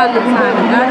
selalu ke sana kan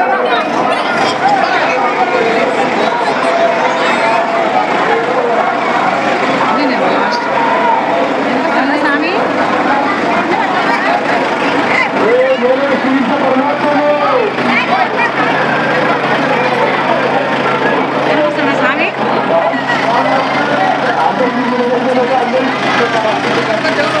Thank you.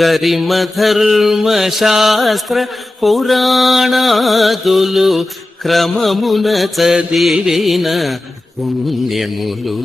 గరిమ ధర్మ శాస్త్ర పురాణాదులు క్రమమున చదివిన పుణ్యములు.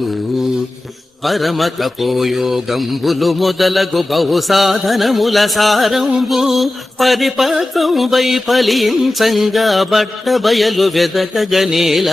పరమ తపోయోగంబులు మొదలగు బహు సాధనముల సారంబు పరిపక్వం ఫలించంగా బట్ట బయలు వెదకగనేల.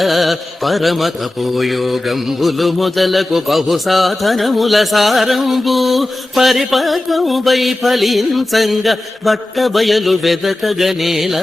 పరమ తపోయోగంబులు మొదలగు బహు సాధనముల సారంబు పరిపక్వం ఫలించంగా బట్ట బయలు వెదకగనేల.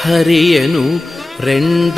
హరియను రెండక్షరములు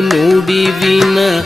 నుడివిన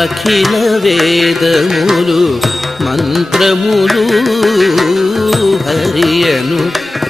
అఖిల వేదములు మంత్రములు హరియను.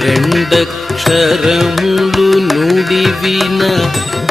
రెండక్షరములు నుడివిన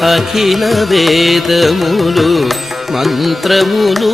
అఖిల వేదములు మంత్రములు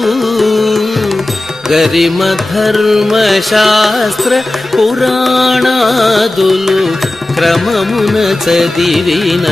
గరిమ శాస్త్ర పురాణాదులు క్రమమున చదివిన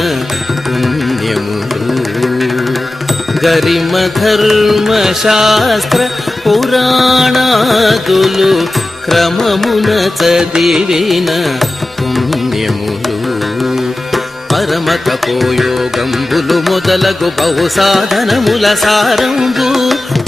పుణ్యములు. గరిమ ధర్మ శాస్త్ర పురాణాదులు క్రమమున చదివిన పుణ్యములు. పరమ తపోయోగంబులు మొదలగు బహు సాధనముల సారంబు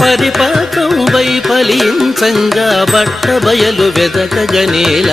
పరిపాకం వై ఫలించంగా బట్ట బయలు వెదకగనేల.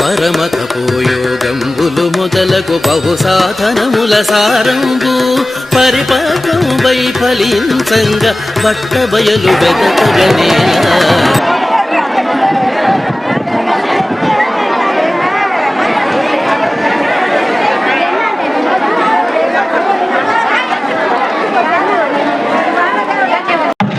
పరమ తపోయోగంబులు మొదలగు బహు సాధనముల సారంబు పరిపాకం వై ఫలించంగా బట్ట బయలు వెదకగనేల.